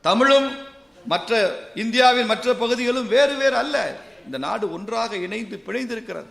தமிழும் மற்ற இந்தியாவின் மற்ற பகுதிகளும் வேறு வேறு அல்ல. இந்த நாடு ஒன்றாக இணைந்து பிணைந்திருக்கிறது.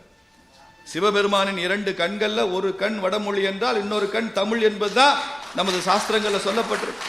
சிவபெருமானின் இரண்டு கண்கள்ல ஒரு கண் வடமொழி என்றால் இன்னொரு கண் தமிழ் என்பதுதான் நமது சாஸ்திரங்களில் சொல்லப்பட்டிருக்கு.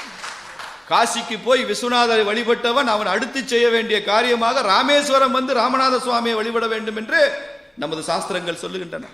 காசிக்கு போய் விஸ்வநாதரை வழிபட்டவன் அவன் அடுத்து செய்ய வேண்டிய காரியமாக ராமேஸ்வரம் வந்து ராமநாத சுவாமியை வழிபட வேண்டும் என்று நமது சாஸ்திரங்கள் சொல்லுகின்றன.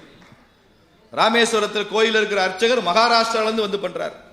ராமேஸ்வரத்தில் கோயில் இருக்கிற அர்ச்சகர் மகாராஷ்டிராவிலிருந்து வந்து பண்றார்.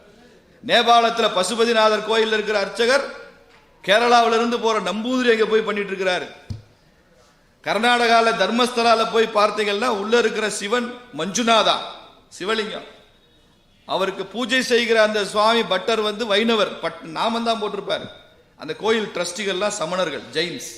நேபாளத்தில் பசுபதிநாதர் கோயில் இருக்கிற அர்ச்சகர் கேரளாவில் இருந்து போற நம்பூதிரி அங்கே போய் பண்ணிட்டு இருக்கிறாரு கர்நாடகாவில் தர்மஸ்தலால போய் பார்த்தீங்கன்னா உள்ள இருக்கிற சிவன் மஞ்சுநாதா சிவலிங்கம். அவருக்கு பூஜை செய்கிற அந்த சுவாமி பட்டர் வந்து வைணவர் பட் நாமம் தான் போட்டிருப்பாரு. அந்த கோயில் ட்ரஸ்டிகள்லாம் சமணர்கள் ஜெயின்ஸ்.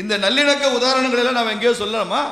இந்த நல்லிணக்க உதாரணங்கள் எல்லாம் நாம எங்கேயோ சொல்லலாமா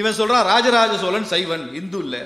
இவன் சொல்றான் ராஜராஜ சோழன் சைவன் இந்து இல்லை.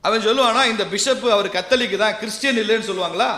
அவன் சொல்லுவானா இந்த பிஷப் அவர் கத்தலிக்கு தான் கிறிஸ்டியன் இல்லைன்னு சொல்லுவாங்களா?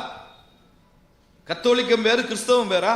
கத்தோலிக்கம் வேறு கிறிஸ்தவம் வேறா?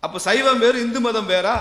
அப்ப சைவம் வேறு இந்து மதம் வேறா?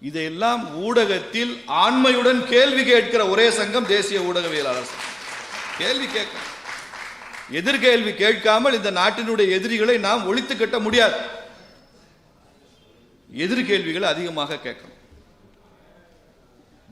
இதையெல்லாம் ஊடகத்தில் ஆண்மையுடன் கேள்வி கேட்கிற ஒரே சங்கம் தேசிய ஊடகவியலாளர் கேள்வி கேட்க. எதிர்கேள்வி கேட்காமல் இந்த நாட்டினுடைய எதிரிகளை நாம் ஒழித்து கட்ட முடியாது. எதிர்கேள்விகளை அதிகமாக கேட்கணும்.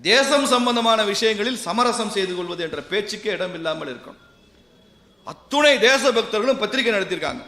தேசம் சம்பந்தமான விஷயங்களில் சமரசம் செய்து கொள்வது என்ற பேச்சுக்கே இடம் இல்லாமல் இருக்கணும். அத்துணை தேச பக்தர்களும் பத்திரிகை நடத்தியிருக்காங்க.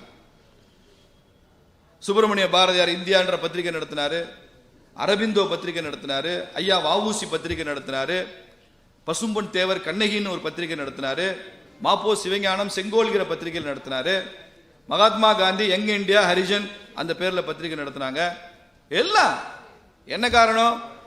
சுப்பிரமணிய பாரதியார் இந்தியா என்ற பத்திரிகை நடத்தினாரு. அரபிந்தோ பத்திரிகை நடத்தினாரு. ஐயா வாவூசி பத்திரிகை நடத்தினாரு. பசும்பொன் தேவர் கண்ணகின்னு ஒரு பத்திரிகை நடத்தினாரு. மாப்போ சிவஞானம் செங்கோல்கிற பத்திரிகை நடத்தினாரு. மகாத்மா காந்தி யங் இந்தியா ஹரிஜன் அந்த பேர்ல பத்திரிகை நடத்தினாங்க. எல்லாம் என்ன காரணம்?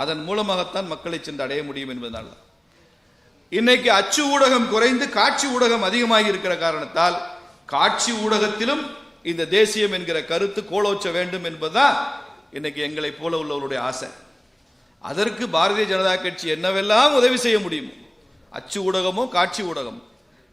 அதன் மூலமாகத்தான் மக்களை சென்று அடைய முடியும் என்பதனால இன்னைக்கு அச்சு ஊடகம் குறைந்து காட்சி ஊடகம் அதிகமாகி இருக்கிற காரணத்தால் காட்சி ஊடகத்திலும் இந்த தேசியம் என்கிற கருத்து கோலோச்ச வேண்டும் என்பதுதான் இன்னைக்கு எங்களை போல உள்ளவருடைய ஆசை. அதற்கு பாரதிய ஜனதா கட்சி என்னவெல்லாம் உதவி செய்ய முடியும்? அச்சு ஊடகமோ காட்சி ஊடகம்?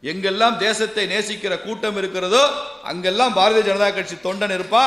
எங்கெல்லாம் தேசத்தை நேசிக்கிற கூட்டம் இருக்கிறதோ அங்கெல்லாம் பாரதிய ஜனதா கட்சி தொண்டன் இருப்பா?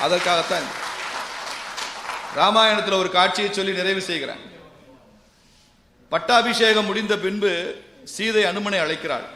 அதற்காகத்தான் ராமாயணத்தில் ஒரு காட்சியை சொல்லி நிறைவு செய்கிறேன். பட்டாபிஷேகம் முடிந்த பின்பு சீதை அனுமனை அழைக்கிறாள்.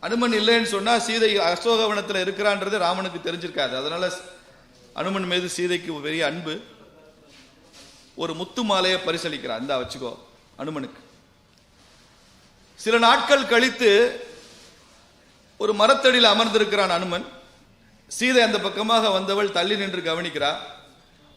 அனுமன் இல்லைன்னு சொன்னா சீதை அசோகவனத்தில் இருக்கிறான்றது ராமனுக்கு தெரிஞ்சிருக்காது. அதனால அனுமன் மீது சீதைக்கு பெரிய அன்பு. ஒரு முத்து மாலையை பரிசளிக்கிறான். இந்தா வச்சுக்கோ அனுமனுக்கு. சில நாட்கள் கழித்து ஒரு மரத்தடியில் அமர்ந்திருக்கிறான் அனுமன். சீதை அந்த பக்கமாக வந்தவள் தள்ளி நின்று கவனிக்கிறா.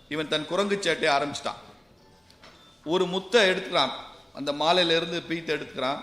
இவன் தன் குரங்கு சேட்டை ஆரம்பிச்சிட்டான். ஒரு முத்தை எடுத்துக்கிறான். அந்த மாலையிலேருந்து பீத்தை எடுத்துக்கிறான்.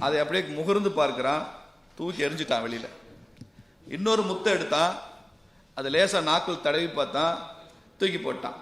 அதை அப்படியே முகர்ந்து பார்க்கிறான். தூக்கி எரிஞ்சிட்டான் வெளியில். இன்னொரு முத்தை எடுத்தான். அதை லேசாக நாக்கில் தடவி பார்த்தான். தூக்கி போட்டான்.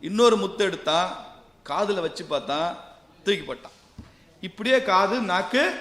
இன்னொரு முத்தை எடுத்தான். காதில் வச்சு பார்த்தான். தூக்கி போட்டான். இப்படியே காது நாக்கு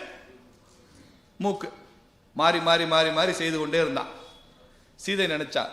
மூக்கு மாறி மாறி மாறி மாறி செய்து கொண்டே இருந்தான். சீதை நினைச்சா.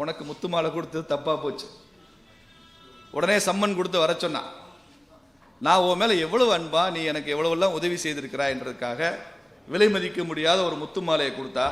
உனக்கு முத்து மாலை கொடுத்தது தப்பாக போச்சு. உடனே சம்மன் கொடுத்து வர சொன்னான் நான் உன் மேலே எவ்வளவு அன்பா நீ எனக்கு எவ்வளவெல்லாம் உதவி செய்திருக்கிறாய் என்றதுக்காக விலை மதிக்க முடியாத ஒரு முத்து மாலையை கொடுத்தா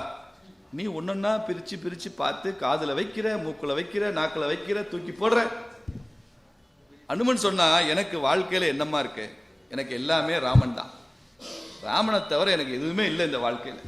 நீ ஒன்றுன்னா பிரித்து பிரித்து பார்த்து காதில் வைக்கிற மூக்கில் வைக்கிற நாக்கில் வைக்கிற தூக்கி போடுற. அனுமன் சொன்னா எனக்கு வாழ்க்கையில் என்னம்மா இருக்கு? எனக்கு எல்லாமே ராமன் தான். ராமனை தவிர எனக்கு எதுவுமே இல்லை இந்த வாழ்க்கையில்.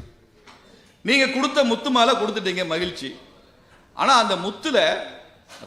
நீங்கள் கொடுத்த முத்து மாலை கொடுத்துட்டீங்க மகிழ்ச்சி. ஆனா அந்த முத்துல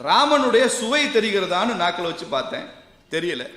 ராமனுடைய சுவை தெரிகிறதான்னு நாக்கில் வச்சு பார்த்தேன். தெரியல.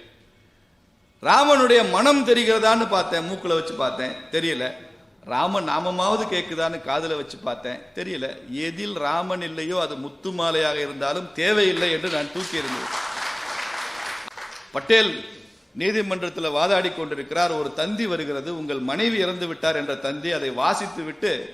ராமனுடைய மனம் தெரிகிறதான்னு பார்த்தேன் மூக்கில் வச்சு பார்த்தேன். தெரியல. ராம நாமமாவது கேட்குதான்னு காதில் வச்சு பார்த்தேன். தெரியல. எதில் ராமன் இல்லையோ அது முத்து மாலையாக இருந்தாலும் தேவையில்லை என்று நான் தூக்கி இருந்தேன் பட்டேல் நீதிமன்றத்தில் வாதாடி கொண்டிருக்கிறார் ஒரு தந்தி வருகிறது உங்கள் மனைவி இறந்து விட்டார் என்ற தந்தி அதை வாசித்து விட்டு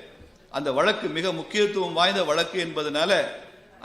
அந்த வழக்கு மிக முக்கியத்துவம் வாய்ந்த வழக்கு என்பதனால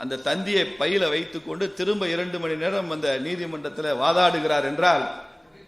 அந்த தந்தியை பையில வைத்துக்கொண்டு திரும்ப இரண்டு மணி நேரம் அந்த நீதிமன்றத்தில் வாதாடுகிறார் என்றால்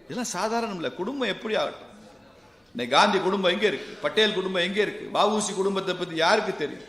இதெல்லாம் சாதாரணம் இல்லை. குடும்பம் எப்படி ஆகட்டும். இன்னைக்கு காந்தி குடும்பம் எங்கே இருக்கு? பட்டேல் குடும்பம் எங்கே இருக்கு? வாவூசி குடும்பத்தை பற்றி யாருக்கு தெரியும்?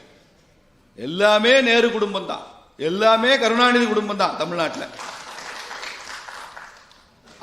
எல்லாமே நேரு குடும்பம் தான். எல்லாமே கருணாநிதி குடும்பம் தான் தமிழ்நாட்டில்.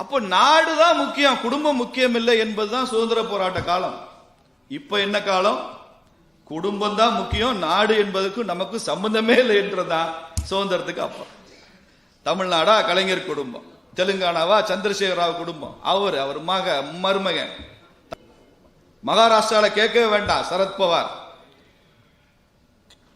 அப்போ நாடு தான் முக்கியம். குடும்பம் முக்கியம் இல்லை என்பதுதான் சுதந்திர போராட்ட காலம். இப்போ என்ன காலம்? குடும்பம் தான் முக்கியம் நாடு என்பதற்கு நமக்கு சம்பந்தமே இல்லை என்றதான் சுதந்திரத்துக்கு அப்புறம் தமிழ்நாடா கலைஞர் குடும்பம் தெலுங்கானாவா சந்திரசேகர ராவ் குடும்பம் அவர் அவர் மக மருமகன். மகாராஷ்டிராவில் கேட்கவே வேண்டாம் சரத்பவார்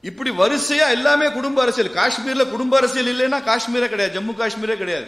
இப்படி வரிசையா எல்லாமே குடும்ப அரசியல். காஷ்மீர்ல குடும்ப அரசியல் இல்லைன்னா காஷ்மீரே கிடையாது ஜம்மு காஷ்மீரே கிடையாது.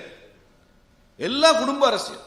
எல்லாம் குடும்ப அரசியல்.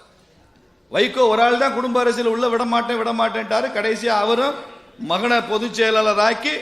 வைகோ ஒரு ஆள் தான் குடும்ப அரசியல் உள்ள விட மாட்டேன் விட மாட்டேன்ட்டாரு கடைசியா அவரும் மகனை பொதுச் செயலாளராக்கி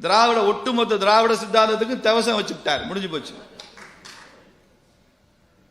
திராவிட ஒட்டுமொத்த திராவிட சித்தாந்தத்துக்கு தவசம் வச்சுட்டார் முடிஞ்சு போச்சு.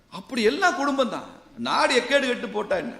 அப்படி எல்லாம் குடும்பம் தான். நாடு எக்கேடு கெட்டு போட்டா என்ன?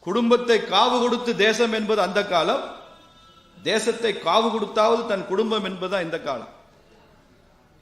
குடும்பத்தை காவு கொடுத்து தேசம் என்பது அந்த காலம். தேசத்தை காவு கொடுத்தாவது தன் குடும்பம் என்பதுதான் இந்த காலம்.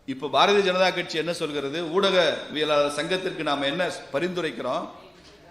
இப்ப பாரதிய ஜனதா கட்சி என்ன சொல்கிறது? ஊடகவியலாளர் சங்கத்திற்கு நாம் என்ன பரிந்துரைக்கிறோம்?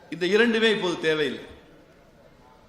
இந்த இரண்டுமே இப்போது தேவையில்லை.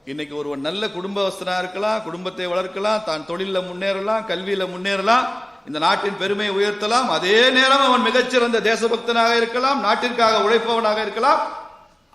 இன்னைக்கு ஒருவன் நல்ல குடும்பஸ்தனா இருக்கலாம் குடும்பத்தை வளர்க்கலாம் தான் தொழில முன்னேறலாம் கல்வியில முன்னேறலாம் இந்த நாட்டின் பெருமையை உயர்த்தலாம் அதே நேரம் அவன் மிகச்சிறந்த தேசபக்தனாக இருக்கலாம் நாட்டிற்காக உழைப்பவனாக இருக்கலாம்.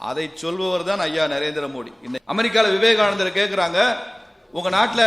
அதை சொல்பவர் தான் ஐயா நரேந்திர மோடி. இன்னைக்கு அமெரிக்காவில் விவேகானந்தர் கேட்குறாங்க உங்க நாட்டில்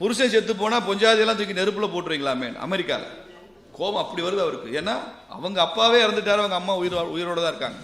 புருஷன் செத்து போனா பொஞ்சாதி எல்லாம் தூக்கி நெருப்புல போட்டுருவீங்களாமே அமெரிக்காவில் கோபம் அப்படி வருது அவருக்கு. ஏன்னா அவங்க அப்பாவே இறந்துட்டாரு அவங்க அம்மா உயிர் உயிரோட தான் இருக்காங்க.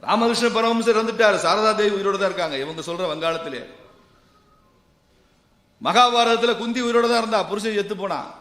ராமகிருஷ்ண பரமஹம்சர் இறந்துட்டார். சாரதா தேவி உயிரோட தான் இருக்காங்க. இவங்க சொல்ற வங்காளத்திலே. மகாபாரதத்தில் குந்தி உயிரோட தான் இருந்தா புருஷன் செத்து போனா.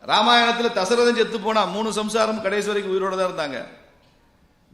ராமாயணத்தில் தசரதன் செத்து போனா மூணு சம்சாரம் கடைசி வரைக்கும் உயிரோட தான் இருந்தாங்க.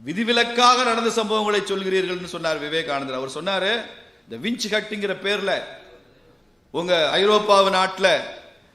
விதிவிலக்காக நடந்த சம்பவங்களை சொல்கிறீர்கள்னு சொன்னார் விவேகானந்தர். அவர் சொன்னாரு இந்த விஞ்ச் ஹட்டிங்கிற பேர்ல உங்க ஐரோப்பாவு நாட்டில்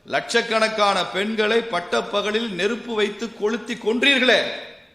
லட்சக்கணக்கான பெண்களை பட்டப்பகலில் நெருப்பு வைத்து கொளுத்தி கொன்றீர்களே.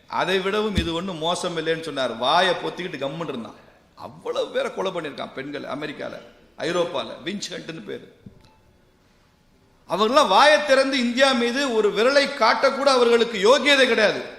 அதை விடவும் இது ஒன்றும் மோசம் இல்லைன்னு சொன்னார். வாயை பொத்திக்கிட்டு கம்முன்னு இருந்தான். அவ்வளவு பேரை கொலை பண்ணியிருக்கான் பெண்கள் அமெரிக்கால ஐரோப்பால விஞ்ச் ஹண்ட்னு பேரு. அவர்களாம் வாயை திறந்து இந்தியா மீது ஒரு விரலை காட்டக்கூட அவர்களுக்கு யோகியதை கிடையாது.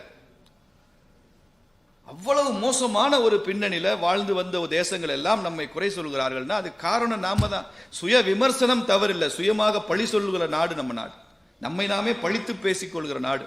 அவ்வளவு மோசமான ஒரு பின்னணியில வாழ்ந்து வந்த தேசங்கள் எல்லாம் நம்மை குறை சொல்கிறார்கள்னா அது காரணம் நாம தான். சுய விமர்சனம் தவறில்லை. சுயமாக பழி சொல்லுகிற நாடு நம்ம நாடு. நம்மை நாமே பழித்து பேசிக்கொள்கிற நாடு.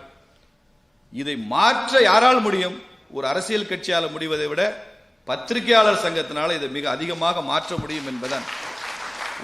இதை மாற்ற யாரால் முடியும்? ஒரு அரசியல் கட்சியால் முடிவதை விட பத்திரிகையாளர் சங்கத்தினால் இதை மிக அதிகமாக மாற்ற முடியும் என்பதுதான்.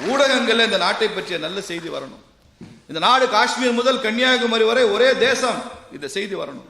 ஊடகங்களில் இந்த நாட்டை பற்றிய நல்ல செய்தி வரணும். இந்த நாடு காஷ்மீர் முதல் கன்னியாகுமரி வரை ஒரே தேசம் இந்த செய்தி வரணும்.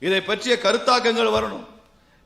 இதை பற்றிய கருத்தாக்கங்கள் வரணும்.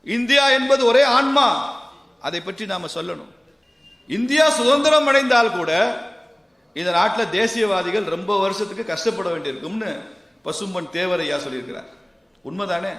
இந்தியா என்பது ஒரே ஆன்மா. அதை பற்றி நாம சொல்லணும். இந்தியா சுதந்திரம் அடைந்தால் கூட இந்த நாட்டில் தேசியவாதிகள் ரொம்ப வருஷத்துக்கு கஷ்டப்பட வேண்டியிருக்கும்னு பசும்பன் தேவரையா சொல்லியிருக்கிறார். உண்மைதானே?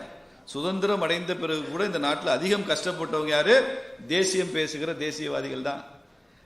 சுதந்திரம் அடைந்த பிறகு கூட இந்த நாட்டில் அதிகம் கஷ்டப்பட்டவங்க யாரு? தேசியம் பேசுகிற தேசியவாதிகள் தான்.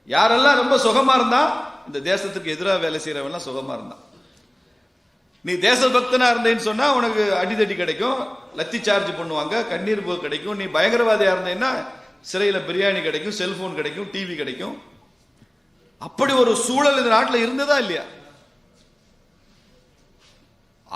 யாரெல்லாம் ரொம்ப சுகமா இருந்தா இந்த தேசத்துக்கு எதிராக வேலை செய்யறவெல்லாம் சுகமா இருந்தான் நீ தேசபக்தனா இருந்தேன்னு சொன்னா உனக்கு அடிதடி கிடைக்கும் லத்தி சார்ஜ் பண்ணுவாங்க கண்ணீர் போக்கு கிடைக்கும் நீ பயங்கரவாதியா இருந்தேன்னா சிறையில பிரியாணி கிடைக்கும் செல்போன் கிடைக்கும் டிவி கிடைக்கும். அப்படி ஒரு சூழல் இந்த நாட்டில் இருந்ததா இல்லையா?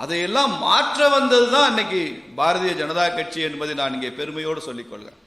அதையெல்லாம் மாற்ற வந்ததுதான் இன்னைக்கு பாரதிய ஜனதா கட்சி என்பதை நான் இங்கே பெருமையோடு சொல்லிக் கொள்கிறேன்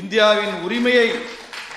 இந்தியாவின் உரிமையை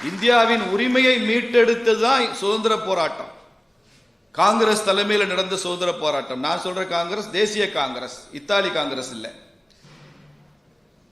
இந்தியாவின் உரிமையை மீட்டெடுத்தது தான் சுதந்திர போராட்டம். காங்கிரஸ் தலைமையில் நடந்த சுதந்திர போராட்டம். நான் சொல்ற காங்கிரஸ் தேசிய காங்கிரஸ் இத்தாலி காங்கிரஸ் இல்லை.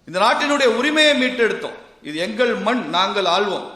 இந்த நாட்டினுடைய உரிமையை மீட்டெடுத்தோம். இது எங்கள் மண் நாங்கள் ஆள்வோம்.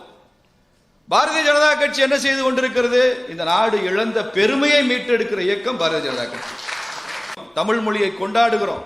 பாரதிய ஜனதா கட்சி என்ன செய்து கொண்டிருக்கிறது? இந்த நாடு இழந்த பெருமையை மீட்டெடுக்கிற இயக்கம் பாரதிய ஜனதா கட்சி. தமிழ் மொழியை கொண்டாடுகிறோம்.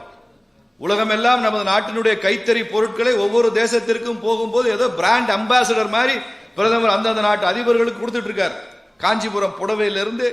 உலகமெல்லாம் நமது நாட்டினுடைய கைத்தறி பொருட்களை ஒவ்வொரு தேசத்திற்கும் போகும்போது ஏதோ பிராண்ட் அம்பாசடர் மாதிரி பிரதமர் அந்தந்த நாட்டு அதிபர்களுக்கு கொடுத்துட்டு இருக்கார் காஞ்சிபுரம் புடவையிலிருந்து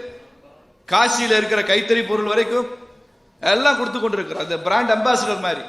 காசியில் இருக்கிற கைத்தறி பொருள் வரைக்கும் எல்லாம் கொடுத்து கொண்டிருக்கிறார். அந்த பிராண்ட் அம்பாசிடர் மாதிரி.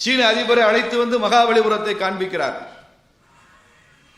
சீன அதிபரை அழைத்து வந்து மகாபலிபுரத்தை காண்பிக்கிறார்.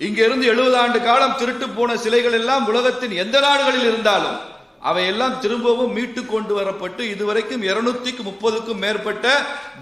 இங்கிருந்து எழுபது ஆண்டு காலம் திருட்டு போன சிலைகள் எல்லாம் உலகத்தின் எந்த நாடுகளில் இருந்தாலும் அவையெல்லாம் திரும்பவும் மீட்டு கொண்டு வரப்பட்டு இதுவரைக்கும் இருநூத்திக்கு முப்பதுக்கும் மேற்பட்ட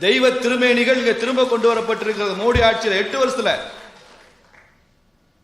தெய்வ திருமேனிகள் இங்க திரும்ப கொண்டு வரப்பட்டிருக்கிறது. மோடி ஆட்சியில் எட்டு வருஷத்துல.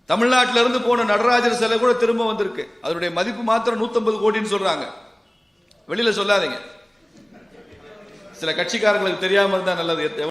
தமிழ்நாட்டில இருந்து போன நடராஜர் சிலை கூட திரும்ப வந்திருக்கு. அதனுடைய மதிப்பு மாத்திரம் 150 கோடின்னு சொல்றாங்க. வெளியில சொல்லாதீங்க. சில கட்சிக்காரங்களுக்கு தெரியாம இருந்தா நல்லது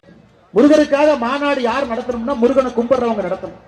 முருகருக்காக மாநாடு யார் நடத்தணும்னா முருகனை கும்பிடுறவங்க நடத்தணும்.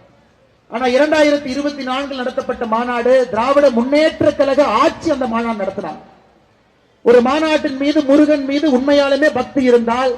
ஆனா இரண்டாயிரத்தி இருபத்தி நான்கில் நடத்தப்பட்ட மாநாடு திராவிட முன்னேற்ற கழக ஆட்சி அந்த மாநாடு நடத்தினார் ஒரு மாநாட்டின் மீது முருகன் மீது உண்மையாலுமே பக்தி இருந்தால்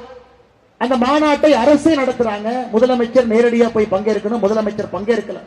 அந்த மாநாட்டை அரசே நடத்துறாங்க. முதலமைச்சர் நேரடியா போய் பங்கேற்கணும். முதலமைச்சர் பங்கேற்கல.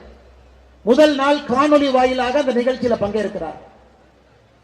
முதல் நாள் காணொலி வாயிலாக அந்த நிகழ்ச்சியில பங்கேற்கிறார்.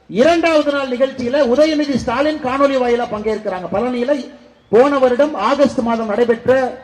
இரண்டாவது நாள் நிகழ்ச்சியில உதயநிதி ஸ்டாலின் காணொலி வாயிலா பங்கேற்கிறாங்க. பழனியில போன வருடம் ஆகஸ்ட் மாதம் நடைபெற்ற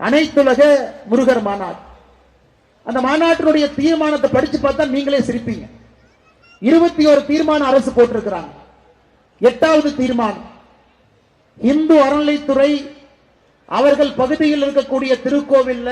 அனைத்துலக முருகர் மாநாடு. அந்த மாநாட்டினுடைய தீர்மானத்தை படிச்சு பார்த்தா நீங்களே சிரிப்பீங்க. இருபத்தி ஒரு தீர்மானம் அரசு போட்டிருக்கிறாங்க. எட்டாவது தீர்மானம். இந்து அறநிலைத்துறை அவர்கள் பகுதியில் இருக்கக்கூடிய திருக்கோவில்ல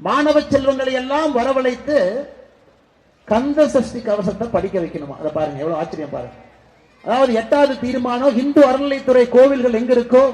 மாணவ செல்வங்களை எல்லாம் வரவழைத்து கந்த சஷ்டி கவசத்தை படிக்க வைக்கணுமா? அதை பாருங்க எவ்வளவு ஆச்சரியம் பாருங்க. அதாவது எட்டாவது தீர்மானம் இந்து அறநிலைத்துறை கோவில்கள் எங்க இருக்கோ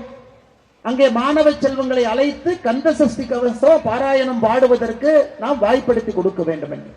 அங்கே மாணவ செல்வங்களை அழைத்து கந்த சஷ்டி கவசம் பாராயணம் பாடுவதற்கு நாம் வாய்ப்படுத்தி கொடுக்க வேண்டும் என்று.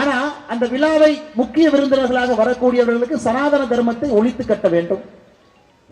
ஆனா அந்த விழாவை முக்கிய விருந்தினர்களாக வரக்கூடியவர்களுக்கு சனாதன தர்மத்தை ஒழித்து கட்ட வேண்டும்.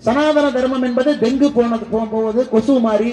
சனாதன தர்மம் என்பது டெங்கு போனது போகும்போது கொசு மாறி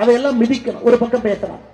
அதையெல்லாம் மிதிக்கணும். ஒரு பக்கம் பேசலாம்.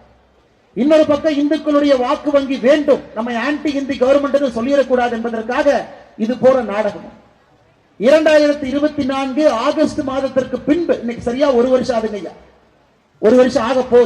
இன்னொரு பக்கம் இந்துக்களுடைய வாக்கு வங்கி வேண்டும். நம்ம ஆன்டி இந்தி கவர்மெண்ட் சொல்லிடக்கூடாது என்பதற்காக இது போற நாடகம். இரண்டாயிரத்தி இருபத்தி நான்கு ஆகஸ்ட் மாதத்திற்கு பின்பு இன்னைக்கு சரியா ஒரு வருஷம் ஆகுங்க ஐயா. ஒரு வருஷம் ஆக போ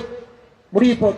முடிய போ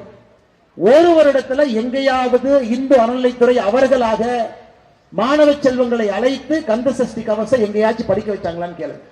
ஒரு வருடத்துல எங்கேயாவது இந்து அறநிலைத்துறை அவர்களாக மாணவ செல்வங்களை அழைத்து கந்த சஷ்டி கவசம் எங்கேயாச்சும் படிக்க வச்சாங்களான்னு கேளுங்க.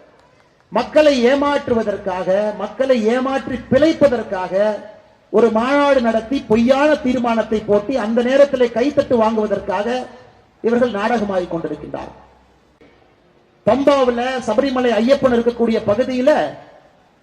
மக்களை ஏமாற்றுவதற்காக மக்களை ஏமாற்றி பிழைப்பதற்காக ஒரு மாநாடு நடத்தி பொய்யான தீர்மானத்தை போட்டி அந்த நேரத்தில் கைத்தட்டு வாங்குவதற்காக இவர்கள் நாடகமாகிக் கொண்டிருக்கின்றார் பம்பாவுல சபரிமலை ஐயப்பன் இருக்கக்கூடிய பகுதியில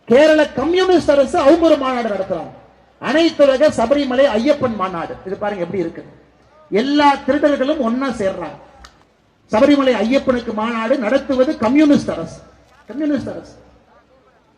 கேரள கம்யூனிஸ்ட் அரசு அவங்க ஒரு மாநாடு நடத்துறாங்க. அனைத்துலக சபரிமலை ஐயப்பன் மாநாடு. இது பாருங்க எப்படி இருக்கு. எல்லா திருடர்களும் ஒன்னா சேர்றாங்க. சபரிமலை ஐயப்பனுக்கு மாநாடு நடத்துவது கம்யூனிஸ்ட் அரசு. கம்யூனிஸ்ட் அரசு.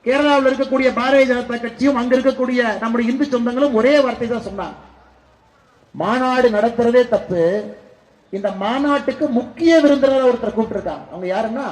கேரளாவில் இருக்கக்கூடிய பாரதிய ஜனதா கட்சியும் அங்க இருக்கக்கூடிய நம்முடைய இந்து சொந்தங்களும் ஒரே வார்த்தை தான் சொன்னாங்க. மாநாடு நடத்துறதே தப்பு. இந்த மாநாட்டுக்கு முக்கிய விருந்தினர் ஒருத்தர் கூப்பிட்டுருக்காங்க. அவங்க யாருன்னா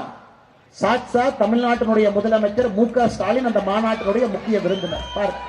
சாட்சா தமிழ்நாட்டினுடைய முதலமைச்சர் மு க ஸ்டாலின் அந்த மாநாட்டினுடைய முக்கிய விருந்தினர். பாருங்க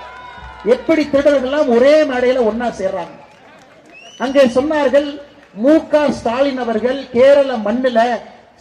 எப்படி திருடர்கள்லாம் ஒரே மேடையில ஒன்னா சேர்றாங்க. அங்கே சொன்னார்கள் மு க ஸ்டாலின் அவர்கள் கேரள மண்ணில்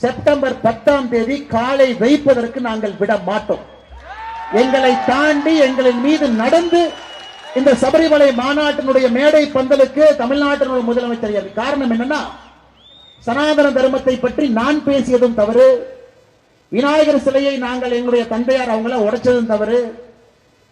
செப்டம்பர் பத்தாம் தேதி காலை வைப்பதற்கு நாங்கள் விட மாட்டோம். எங்களை தாண்டி எங்களின் மீது நடந்து இந்த சபரிமலை மாநாட்டினுடைய மேடை பந்தலுக்கு தமிழ்நாட்டினுடைய முதலமைச்சர் காரணம் என்னன்னா சனாதன தர்மத்தை பற்றி நான் பேசியதும் தவறு. விநாயகர் சிலையை நாங்கள் எங்களுடைய தந்தையார் அவங்கள உடைச்சதும் தவறு.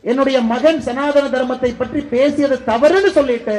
என்னுடைய மகன் சனாதன தர்மத்தை பற்றி பேசியது தவறுன்னு சொல்லிட்டு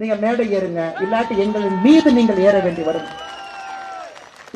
நீங்க மேடை ஏறுங்க. இல்லாட்டி எங்களின் மீது நீங்கள் ஏற வேண்டி வரும்.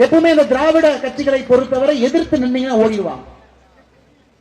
எப்பவுமே இந்த திராவிட கட்சிகளை பொறுத்தவரை எதிர்த்து நின்னீங்கன்னா ஓடிடுவாங்க.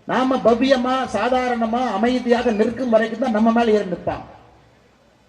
நாம பவ்யமா சாதாரணமா அமைதியாக நிற்கும் வரைக்கும் தான் நம்ம மேல ஏறி நிற்பான்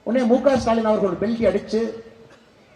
உடனே மு க ஸ்டாலின் அவர்கள் பெல்டி அடிச்சு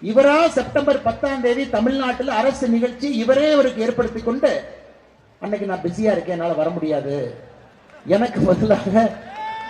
இவரா செப்டம்பர் பத்தாம் தேதி தமிழ்நாட்டில் அரசு நிகழ்ச்சி இவரே அவருக்கு ஏற்படுத்தி கொண்டு அன்னைக்கு நான் பிஸியா இருக்கேன் என்னால் வர முடியாது. எனக்கு பதிலாக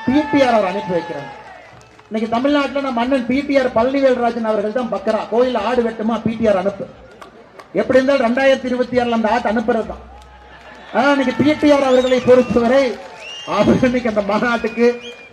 பிடிஆர் அவர் அனுப்பி வைக்கிறேன் இன்னைக்கு தமிழ்நாட்டில் நம்ம அண்ணன் பிடிஆர் பழனிவேல்ராஜன் அவர்கள் தான் பக்கரா. கோயில் ஆடு வெட்டுமா பிடிஆர் அனுப்பு. எப்படி இருந்தாலும் ரெண்டாயிரத்தி இருபத்தி ஆறுல அந்த ஆட்டு அனுப்புறது தான் ஆனால் இன்னைக்கு பிஎட்டிஆர் அவர்களை பொறுத்தவரை அவர் இன்னைக்கு அந்த மாநாட்டுக்கு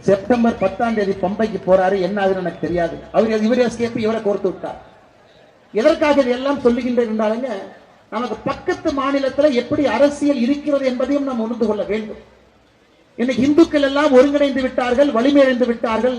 செப்டம்பர் பத்தாம் தேதி பம்பைக்கு போறாரு. என்ன ஆகுதுன்னு எனக்கு தெரியாது. அவர் இவர் எஸ்கேப் இவரை கோர்த்து விட்டார். எதற்காக இதெல்லாம் சொல்லுகின்றேன் என்றாலுங்க நமக்கு பக்கத்து மாநிலத்தில் எப்படி அரசியல் இருக்கிறது என்பதையும் நாம் உணர்ந்து கொள்ள வேண்டும். இன்னைக்கு இந்துக்கள் எல்லாம் ஒருங்கிணைந்து விட்டார்கள் வலிமையடைந்து விட்டார்கள்.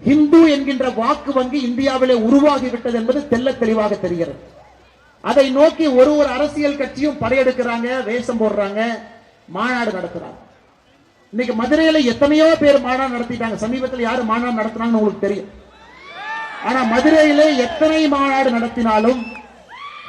இந்து என்கின்ற வாக்கு வங்கி இந்தியாவிலே உருவாகிவிட்டது என்பது தெள்ள தெளிவாக தெரிகிறது. அதை நோக்கி ஒரு ஒரு அரசியல் கட்சியும் படையெடுக்கிறாங்க வேஷம் போடுறாங்க மாநாடு நடத்துறாங்க. இன்னைக்கு மதுரையில எத்தனையோ பேர் மாநாடு நடத்திட்டாங்க. சமீபத்தில் யாரு மாநாடு நடத்தினாங்கன்னு உங்களுக்கு தெரியும். ஆனா மதுரையில எத்தனை மாநாடு நடத்தினாலும்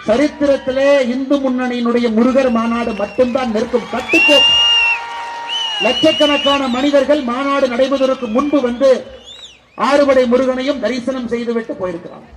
சரித்திரத்திலே இந்து முன்னணியினுடைய முருகர் மாநாடு மட்டும்தான் நிற்கும். கட்டுக்கோ. லட்சக்கணக்கான மனிதர்கள் மாநாடு நடைபெறுவதற்கு முன்பு வந்து ஆறுபடை முருகனையும் தரிசனம் செய்துவிட்டு போயிருக்கிறாங்க.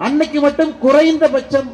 அன்னைக்கு மட்டும் குறைந்தபட்சம்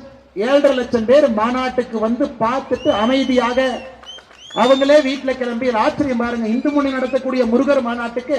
ஏழரை லட்சம் பேர் மாநாட்டுக்கு வந்து பார்த்துட்டு அமைதியாக அவங்களே வீட்டில் கிளம்பி ஆச்சரியம் பாருங்க இந்து முன்னணி நடத்தக்கூடிய முருகர் மாநாட்டுக்கு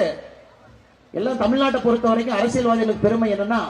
எல்லாம் தமிழ்நாட்டை பொறுத்த வரைக்கும் அரசியல்வாதிகளுக்கு பெருமை என்னன்னா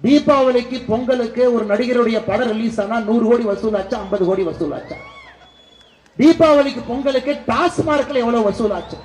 தீபாவளிக்கு பொங்கலுக்கு ஒரு நடிகருடைய படம் ரிலீஸ் ஆனா நூறு கோடி வசூலாச்சா ஐம்பது கோடி வசூலாச்சா? தீபாவளிக்கு பொங்கலுக்கு டாஸ்மார்க்ல எவ்வளவு வசூலாச்சு?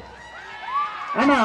ஆனா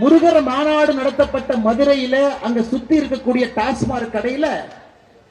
முருகர் மாநாடு நடத்தப்பட்ட மதுரையில அங்க சுத்தி இருக்கக்கூடிய டாஸ்மார்க் கடையில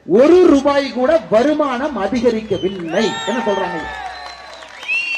ஒரு ரூபாய் கூட வருமானம் அதிகரிக்கவில்லை என்ன சொல்றாங்க?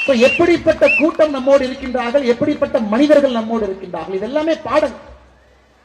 இப்ப எப்படிப்பட்ட கூட்டம் நம்மோடு இருக்கின்றார்கள்? எப்படிப்பட்ட மனிதர்கள் நம்மோடு இருக்கின்றார்கள்? இதெல்லாமே பாடம்.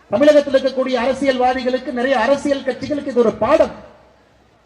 தமிழகத்தில் இருக்கக்கூடிய அரசியல்வாதிகளுக்கு நிறைய அரசியல் கட்சிகளுக்கு இது ஒரு பாடம்.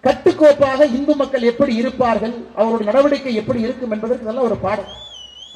கட்டுக்கோப்பாக இந்து மக்கள் எப்படி இருப்பார்கள்? அவருடைய நடவடிக்கை எப்படி இருக்கும் என்பதற்கு நல்ல ஒரு பாடம்.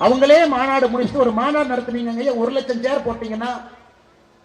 அவங்களே மாநாடு முடிச்சுட்டு ஒரு மாநாடு நடத்துனீங்க ஒரு லட்சம் சேர் போட்டீங்கன்னா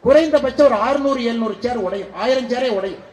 குறைந்தபட்சம் ஒரு 600 700 சேர் உடையும். ஆயிரம் சேரே உடையும்.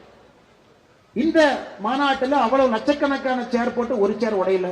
இந்த மாநாட்டில் அவ்வளவு லட்சக்கணக்கான சேர் போட்டு ஒரு சேர் உடையல.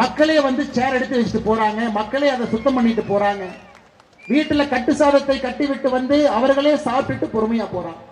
மக்களே வந்து சேர் எடுத்து வச்சுட்டு போறாங்க. மக்களே அதை சுத்தம் பண்ணிட்டு போறாங்க. வீட்டுல கட்டு சாதத்தை கட்டி விட்டு வந்து அவர்களே சாப்பிட்டுட்டு பொறுமையா போறாங்க.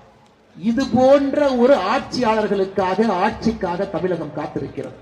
இது போன்ற ஒரு ஆட்சியாளர்களுக்காக ஆட்சிக்காக தமிழகம் காத்திருக்கிறது.